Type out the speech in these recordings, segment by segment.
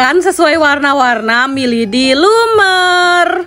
Makan sesuai warna-warna milih di Lumer.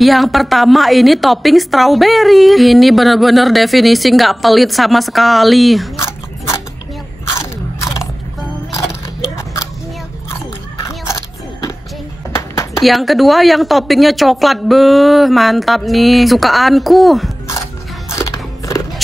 Yang pertama ini topping strawberry. Ini bener-bener definisi nggak pelit sama sekali. Yang kedua yang toppingnya coklat, beh mantap nih, sukaanku.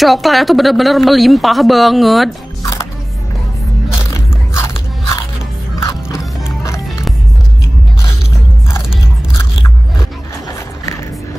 Coklatnya tuh bener-bener melimpah banget.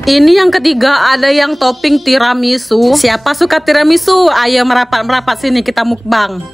Ini yang ketiga ada yang topping tiramisu. Siapa suka tiramisu? Ayo merapat-merapat sini kita mukbang.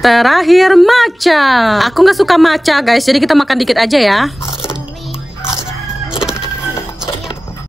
Terakhir matcha. Aku nggak suka matcha guys, jadi kita makan dikit aja ya.